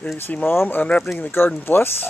Here you see mom unwrapping the Garden Plus,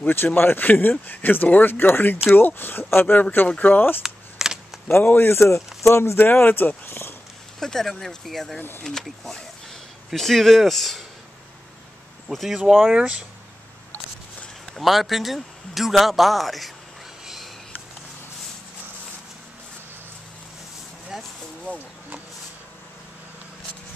which in my opinion is the worst gardening tool I've ever come across. Not only is it a thumbs down, it's a... Put that over there with the other and, and be quiet. If you see this, with these wires, in my opinion, do not buy. That's the lower one.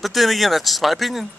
But then again, that's just my opinion.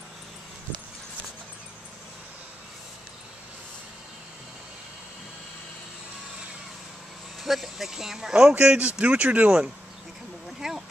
Put the camera Okay, just do what you're doing. and come over and help.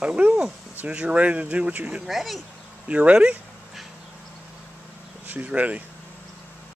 I will. As soon as you're ready to do what you I'm ready. You're ready? She's ready.